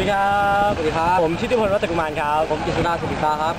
วัสดีครับ สวัสดีครับ ผมทิติพลวัตกุมารครับ ผมกิษณาสุริตาครับ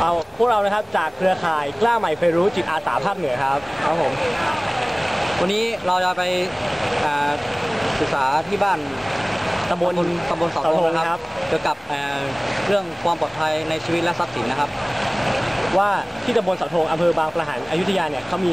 เอาพวกเรานะครับจากเครือข่ายกล้าใหม่เฟรู้จิตอาสาภาคเหนือครับ ครับผม วันนี้เราจะไปอ่าศึกษาที่บ้านตำบลตำบลตำบลเสาเสาธธงงนะคครัรับบเกี่ยวกับเอ่อเรื่องความปลอดภัยในชีวิตและทรัพย์สินนะครับ ว่าที่ตำบลเสาธงอำเภอบางปะหันอยุธยาเนี่ยเขามี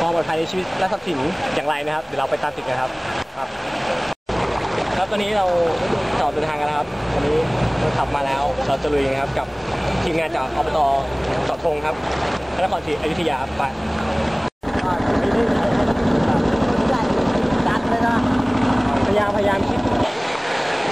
ความปลอดภัยในชีวิตและทรัพย์สินอย่างไรนะครับ เดี๋ยวเราไปตามติดกันครับ ครับ ครับตอนนี้เราจอเดินทางกันนะครับวันนี้เราขับมาแล้วเราจะลุยกันครับกับทีมงานจากอบตเสาธงครับพระนครศรีอยุธยาครับไปพยายามพยายามคิด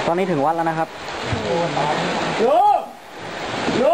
ตอนนี้ถึงวัดแล้วนะครับหนูหนู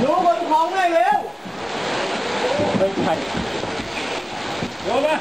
หนูบนท้องเลยเร็วไม่ใช่โยนมา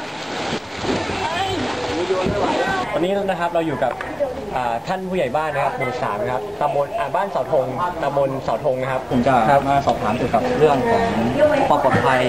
วันนี้นะครับเราอยู่กับอ่าท่านผู้ใหญ่บ้านนะครับหมู่สามนะครับตำบลอ่าบ้านเสาธงตำบลเสาธงนะครับ ผมจะมาสอบถามเกี่ยวกับเรื่องของความปลอดภัย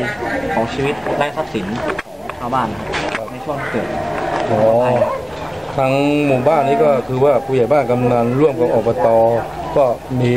ของชีวิตและทรัพย์สินของชาวบ้านนะครับในช่วงที่เกิดอ๋อทางหมู่บ้านนี้ก็คือว่าผู้ใหญ่บ้านกำนันร่วมกับอบตก็มี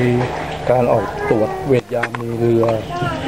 การออกตรวจเวรยามมีเรือ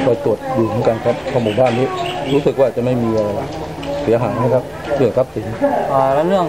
คอยตรวจอยู่เหมือนกันครับของหมู่บ้านนี้รู้สึกว่าจะไม่มีอะไรเสียหายนะครับเรื่องทรัพย์สินเอ่อแล้วเรื่อง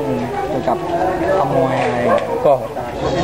เกี่ยวกับขโมยอะไรก็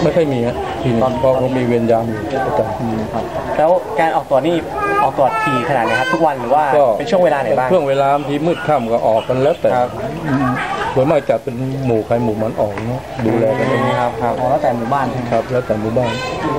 ไม่ค่อยมีฮะทีนี้เพราะเขามีเวรยามอยู่ประจำอืมครับ แล้วการออกตรวจนี่ออกตรวจทีขนาดไหนครับ ทุกวันหรือว่าก็เป็นช่วงเวลาไหนบ้างช่วงเวลาบางทีมืดค่ำก็ออกกันแล้วแต่ครับอืมส่วนมากจะเป็นหมู่ใครหมู่มันออกเนาะดูแลกันเองครับครับอ๋อแล้วแต่หมู่บ้านใช่ไหมครับ แล้วแต่หมู่บ้าน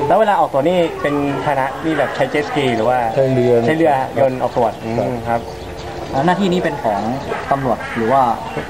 แล้วเวลาออกตรวจนี่เป็นคณะนี่แบบใช้เจ็ตสกีหรือว่าใช้เรือใช้เรือยนต์ออกตรวจอืมครับแล้ว หน้าที่นี้เป็นของตำรวจหรือว่า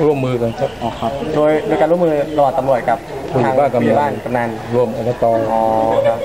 ร่วมมือกันครับอ๋อครับ โดยโดยการร่วมมือระหว่างตำรวจกับผู้ใหญ่ทางบ้านกำนันผู้ใหญ่บ้านกำนันร่วมอบตอ๋อครับ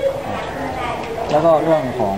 แล้วก็เรื่องของ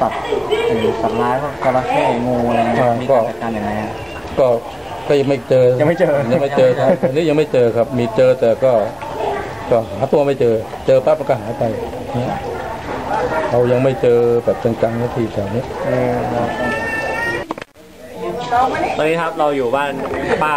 สัตว์เอ่อสัตว์ร้ายพวกจระเข้งูอะไรเงี้ยมีการจัดการอย่างไรฮะก็ก็ยังไม่เจอยังไม่เจอยังไม่เจอครับอันนี้ยังไม่เจอครับ มีเจอแต่ก็ ก็หาตัวไม่เจอ เจอปั๊บมันก็หายไปเนี่ยเรายังไม่เจอแบบจังๆนาทีแถวนี้อืมครับ ตอนนี้ครับเราอยู่บ้านป้า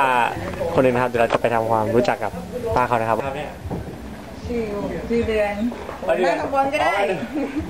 คนหนึ่งนะครับเดี๋ยวเราจะไปทำความรู้จักกับป้าเขานะครับชื่อชื่อเดือนป้าเดือนหน้าตำบลก็ได้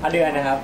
ป้าเดือนนะครับ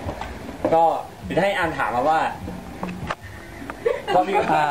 ก็เดี๋ยวจะให้อามถามมาว่าเขามีอ่า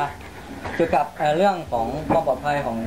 เกี่ยวกับเอ่อเรื่องของความปลอดภัยของ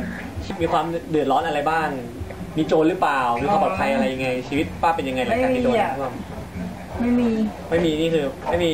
มีความเดือดร้อนอะไรบ้างมีโจรหรือเปล่ามีความปลอดภัยอะไรยังไง ชีวิตป้าเป็นยังไงหลังจากที่โดนน้ำท่วมไม่มี ไม่มีนี่คือ ไม่มี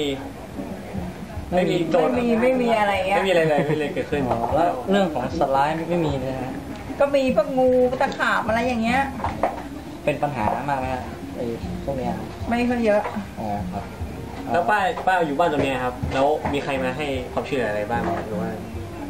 ไม่มีโจรไม่มีไม่มีอะไรเงี้ยไม่มีอะไรเลยไม่มีอะไรเกิดขึ้นอ๋อแล้วเรื่องของสัตว์ร้ายไม่ไม่มีเลยนะฮะก็มีพวกงูตะขาบอะไรอย่างเงี้ย เป็นปัญหามากไหมฮะไอ้พวกเนี้ยไม่ค่อยเยอะอ๋อครับแล้วป้าป้าอยู่บ้านตรงเนี้ยครับ แล้วมีใครมาให้ความช่วยเหลืออะไรบ้างไหมหรือว่า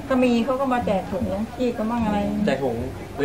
ก็มีเขาก็มาแจกถุงที่ก็มั่งอะไรแจกถุง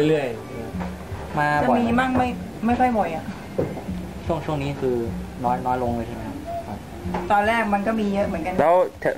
เรื่อยมาจะบ่อยมีไหมมั่งไม่ไม่ค่อยบ่อยอะช่วงช่วงนี้คือน้อยน้อยลงเลยใช่ไหมครับครับ ตอนแรกมันก็มีเยอะเหมือนกัน แล้วแถว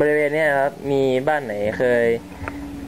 บริเวณเนี้ยครับ มีบ้านไหนเคย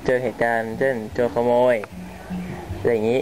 เจอเหตุการณ์เช่นโจรขโมยอะไรอย่างนี้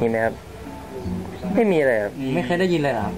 มีไหมครับ ไม่มีเลยครับไม่เคยได้ยินเลยเหรอครับ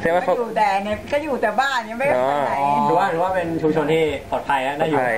แสดงว่าก็เขา อยู่แต่เนี่ยก็อยู่แต่บ้านยังไม่ได้ไปไหนๆถือว่าถือว่าเป็นชุมชนที่ปลอดภัยนะน่าอยู่ใช่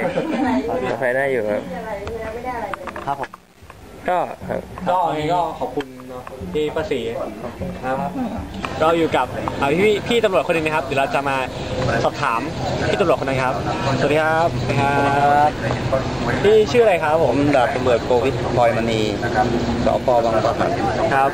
ปลอดภัยน่าอยู่ครับครับผมก็ครับ ก็อันนี้ก็ขอบคุณเนาะ ที่ป้าศรีครับก็อยู่กับอ่าพี่พี่ตำรวจคนหนึงนะครับ เดี๋ยวเราจะมาสอบถามพี่ตำรวจคนนั้นครับ สวัสดีครับสวัสดีครับพี่ชื่ออะไรครับผมดาบตำรวจโกวิทพลอยมณีสพบางปะหันครับ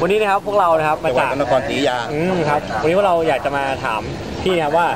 วันนี้นะครับพวกเรานะครับมาจังหวัดจากพระนครศรีอยุธยา อืมครับ วันนี้พวกเราอยากจะมาถามพี่นะครับว่า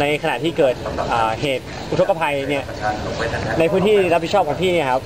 ในขณะที่เกิดอ่าเหตุอุทกภัยเนี่ยในพื้นที่รับผิดชอบของพี่เนี่ยครับ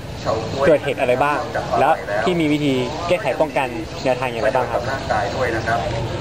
เกิดเหตุอะไรบ้าง แล้วพี่มีวิธีแก้ไขป้องกันแนวทางอย่างไรบ้างครับ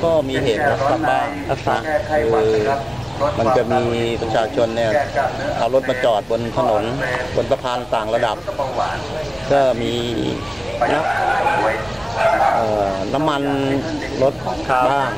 ก็มีเหตุรับทราบบ้างรับทราบคือมันจะมีประชาชนเนี่ยเอารถมาจอดบนถนนบนสะพานต่างระดับ ก็มีน้ำเอ่อน้ำมันรถบ้าง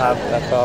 ครับแล้วก็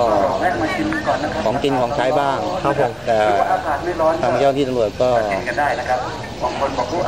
ของกินของใช้บ้างครับผมแต่ทางเจ้าหน้าที่ตำรวจก็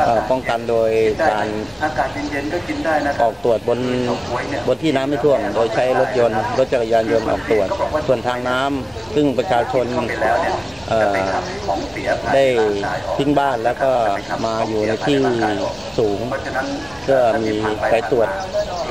เอ่อป้องกันโดยการออกตรวจบนบนที่น้ำไม่ท่วม โดยใช้รถยนต์รถจักรยานยนต์ออกตรวจ ส่วนทางน้ำซึ่งประชาชนเอ่อได้ทิ้งบ้านแล้วก็มาอยู่ในที่สูงเพื่อมีไปตรวจ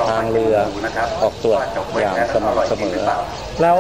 ทางเรือออกตรวจอย่างสม่ำเสมอ แล้ว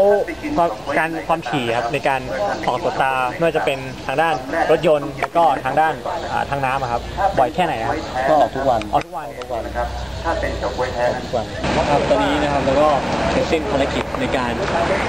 ความการความถี่ครับในการออกตรวจตาไม่ว่าจะเป็นทางด้านรถยนต์แล้วก็ทางด้านอ่าทางน้ำอะครับบ่อยแค่ไหนครับก็ออกทุกวันออกทุกวันทุกวันครับถ้าเป็นจบไว้แท้ทุกวันครับตอนนี้นะครับแล้วก็เสร็จสิ้นภารกิจในการ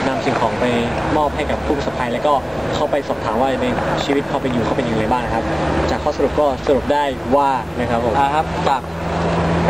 นำสิ่งของไปมอบให้กับผู้ประสบภัยแล้วก็เข้าไปสอบถามว่าในชีวิตเขาเป็นอยู่เขาเป็นอย่างไรบ้างนะครับ จากข้อสรุปก็สรุปได้ว่านะครับผมอ่าครับจาก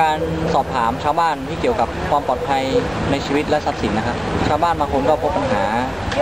การสอบถามชาวบ้านที่เกี่ยวกับความปลอดภัยในชีวิตและทรัพย์สินนะครับ ชาวบ้านบางคนก็พบปัญหาเ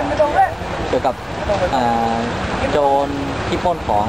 กี่ยวกับโจรที่ปล้นของ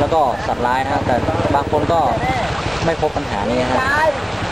แล้วก็สัตว์ร้ายนะครับ แต่บางคนก็ไม่พบปัญหานี้ครับ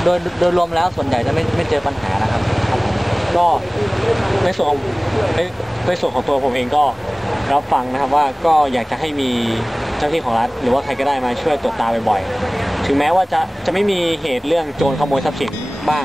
โดยโดยรวมแล้วส่วนใหญ่จะไม่ไม่เจอปัญหานะครับ ก็ในส่วนของในในส่วนของตัวผมเองก็รับฟังนะครับว่าก็อยากจะให้มีเจ้าหน้าที่ของรัฐ หรือว่าใครก็ได้มาช่วยตรวจตาบ่อยๆ ถึงแม้ว่าจะจะไม่มีเหตุเรื่องโจรขโมยทรัพย์สินบ้าง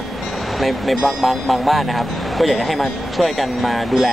ในในบางบางบางบ้านนะครับ ก็อยากจะให้มาช่วยกันมาดูแล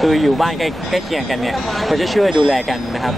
คืออยู่บ้านใกล้ใกล้เคียงกันเนี่ยก็จะช่วยดูแลกันนะครับ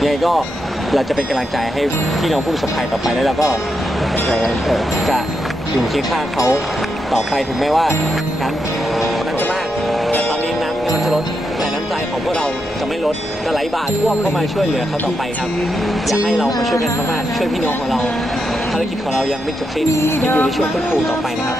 ยังไงก็เราจะเป็นกำลังใจให้พี่น้องผู้ประสบภัยต่อไปแล้วเราก็จะอยู่เคียงข้างเขาต่อไปถึงแม้ว่าน้ำน้ำจะมาก แต่ตอนนี้น้ำกำลังจะลด แต่น้ำใจของพวกเราจะไม่ลดจะไหลบ่าท่วมเข้ามาช่วยเหลือเขาต่อไปครับ อยากให้เรามาช่วยกันมากๆช่วยพี่น้องของเราภารกิจของเรายังไม่จบสิ้นยังอยู่ในช่วงฟื้นฟูต่อไปนะครับ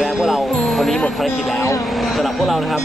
และพวกเราวันนี้หมดภารกิจแล้วสำหรับพวกเรานะครับ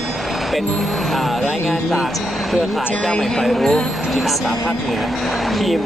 เป็นอ่ารายงานจากเครือข่ายก้าวใหม่ไฟรู้จิตอาสาภาคเหนือทีม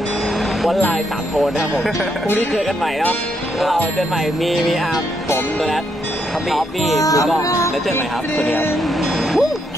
วันไลน์สามโทนนะครับผมพรุ่งนี้เจอกันใหม่เนาะพวกเราเจอกันใหม่มีมีอาร์มผมโดนัทท็อปปี้มือกล้องแล้วเจอกันใหม่ครับสวัสดีครับ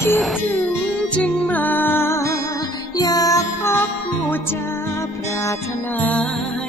คิดถึง จึงมา อยากพบผู้จาปรารถนา